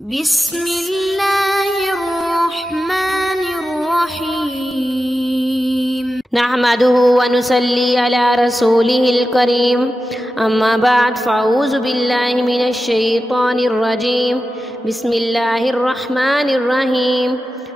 بسم الله الرحمن الرحيم. نحمده ونصلي على رسوله الكريم. أما بعد فأعوذ بالله من الشيطان الرجيم. بسم الله الرحمن الرحیم۔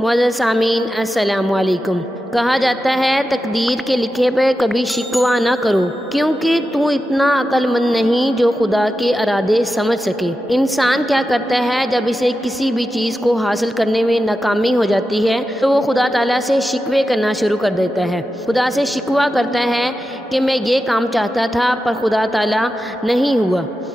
معزز سامعین، السلام علیکم۔ کہا جاتا ہے، تقدیر کے لکھے پہ کبھی شکوہ نہ کرو، کیونکہ تو اتنا عقل مند نہیں جو خدا کے ارادے سمجھ سکے۔ انسان کیا کرتا ہے، جب اسے کسی بھی چیز کو حاصل کرنے میں ناکامی ہو جاتی ہے، تو وہ خدا تعالیٰ سے شکوے کرنا شروع کر دیتا ہے۔ خدا سے شکوہ کرتا ہے کہ میں یہ کام چاہتا تھا پر خدا تعالیٰ نہیں ہوا۔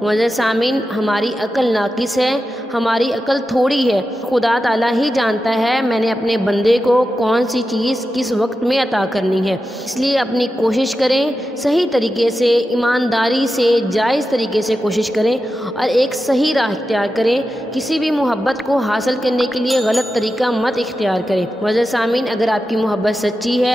معزز سامعین، ہماری عقل ناقص ہے، ہماری عقل تھوڑی ہے۔ خدا تعالیٰ ہی جانتا ہے میں نے اپنے بندے کو کون سی چیز کس وقت میں عطا کرنی ہے۔ اس لیے اپنی کوشش کریں، صحیح طریقے سے، ایمانداری سے، جائز طریقے سے کوشش کریں اور ایک صحیح راہ اختیار کریں۔ کسی بھی محبت کو حاصل کرنے کے لیے غلط طریقہ مت اختیار کریں۔ معزز سامعین، اگر آپ کی محبت سچی ہے،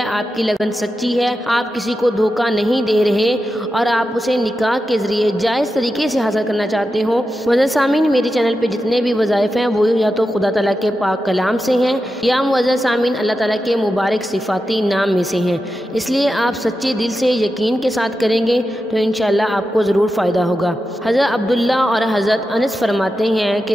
آپ کی لگن سچی ہے، آپ کسی کو دھوکہ نہیں دے رہے اور آپ اسے نکاح کے ذریعے جائز طریقے سے حاصل کرنا چاہتے ہو۔ معزز سامعین، میری چینل پہ جتنے بھی وظائف ہیں، وہ یا تو خدا تعالیٰ کے پاک کلام سے ہیں یا معزز سامعین، اللہ تعالیٰ کے مبارک صفاتی نام میں سے ہیں۔ اس لیے آپ سچے دل سے یقین کے ساتھ کریں گے تو انشاءاللہ آپ کو ضرور فائدہ ہوگا۔ حضرت عبداللہ اور حضرت انس فرماتے ہیں کہ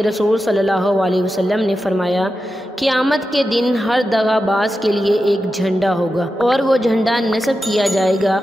رسول صلی اللہ علیہ وسلم نے فرمایا، قیامت کے دن ہر دغا باز کے لیے ایک جھنڈا ہوگا اور وہ جھنڈا نصب کیا جائے گا۔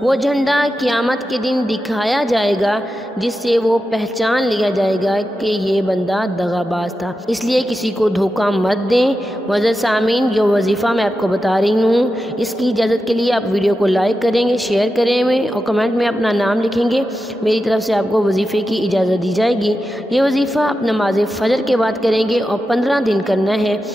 وہ جھنڈا قیامت کے دن دکھایا جائے گا، جس سے وہ پہچان لیا جائے گا کہ یہ بندہ دغا باز تھا۔ اس لیے کسی کو دھوکہ مت دیں۔ معزز سامعین، جو وظیفہ میں آپ کو بتا رہی ہوں، اس کی اجازت کے لیے آپ ویڈیو کو لائک کریں گے، شیئر کریں گے اور کمنٹ میں اپنا نام لکھیں گے۔ میری طرف سے آپ کو وظیفے کی اجازت دی جائے گی۔ یہ وظیفہ آپ نماز فجر کے بعد کریں گے اور پندرہ دن کرنا ہے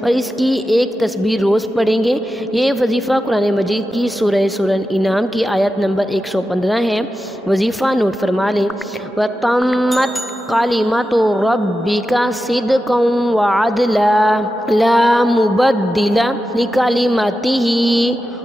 اور اس کی ایک تصویر روز پڑھیں گے۔ یہ وظیفہ قرآن مجید کی سورہ سورن انعام کی آیت نمبر ایک سو پندرہ ہے۔ وظیفہ نوٹ فرما لیں وَتَمَّتْ قَالِمَةُ رَبِّكَ صِدْقًا وَعَدْلًا لَا مُبَدِّلَ لِكَلِمَاتِهِ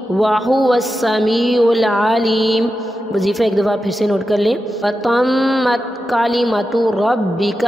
وَهُوَ السَّمِيعُ الْعَلِيمُ۔ وظیفہ ایک دفعہ پھر سے نوٹ کر لیں۔ وَتَمَّتْ قَالِمَةُ رَبِّكَ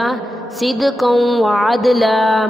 صِدْقًا وَعَدْلًا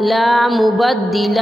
لَا مُبَدِّلَ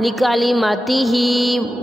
لِكَلِمَاتِهِ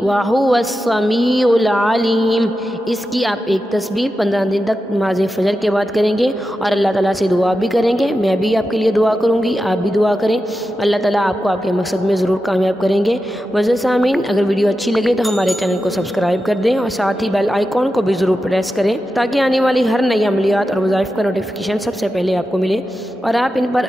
وَهُوَ السَّمِيعُ الْعَلِيمُ اس کی آپ ایک تسبیح پندرہ دن تک نماز فجر کے بعد کریں گے اور اللہ تعالیٰ سے دعا بھی کریں گے میں بھی آپ کے لیے دعا کروں گی آپ بھی دعا کریں اللہ تعالیٰ آپ کو آپ کے مقصد میں ضرور کامیاب کریں گے معزز سامعین اگر ویڈیو اچھی لگے تو ہمارے چینل کو سبسکرائب کر دیں اور ساتھ ہی بیل آئیکن کو بھی ضرور پریس کریں تاکہ آنے والی ہر نئی عملیات اور وظائف کا نوٹیفیکیشن سب سے پہلے آپ کو ملے اور آپ ان پر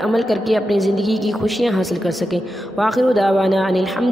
عمل کر کے اپنی زندگی کی خوشیاں حاصل کر سکیں واخر دعوانا ان الحمد